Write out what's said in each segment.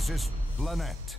versus Lynette.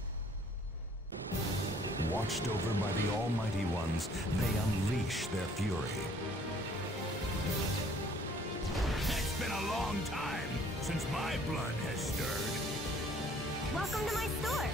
Watched over by the Almighty Ones, they unleash their fury. It's been a long time since my blood has stirred. Welcome to my store.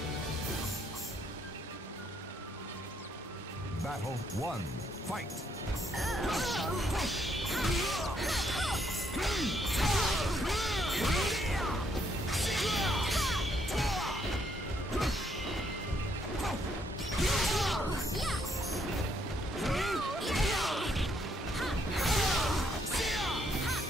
Battle 1. Fight! Oh. Are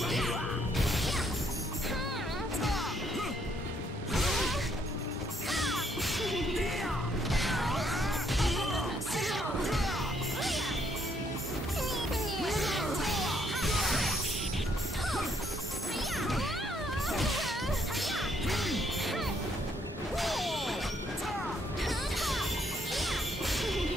you really gonna fire anything?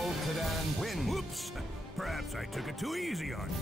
Olcadan wins. Whoops! Perhaps I took it too easy on you.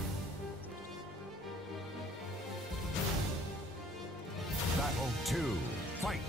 Battle 2. Fight!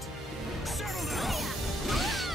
Settle down!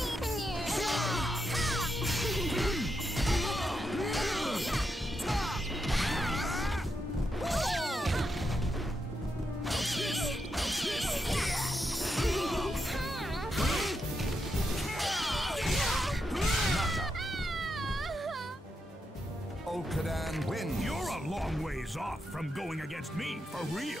Off from going against me for real.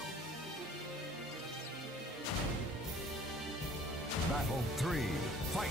Battle 3. Fight!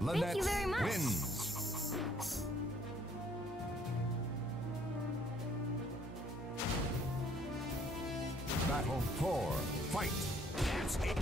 Lynette you very much. wins. Battle 4. Fight! That's it.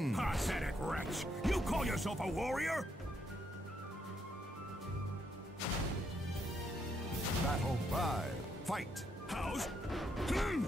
Olcadan. Pathetic wretch! You call yourself a warrior? Battle 5. Fight. House? Hmm.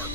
Work!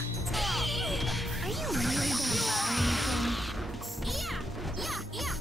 Are you really gonna buy anything? Such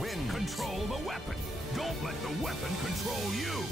wins. Control the weapon! Don't let the weapon control you!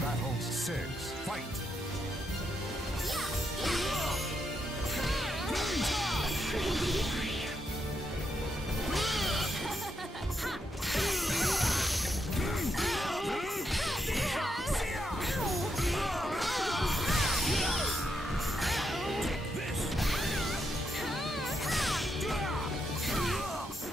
Battle 6. Fight. Olcadan wins.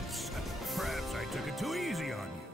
Whoops! Perhaps I took it too easy on you.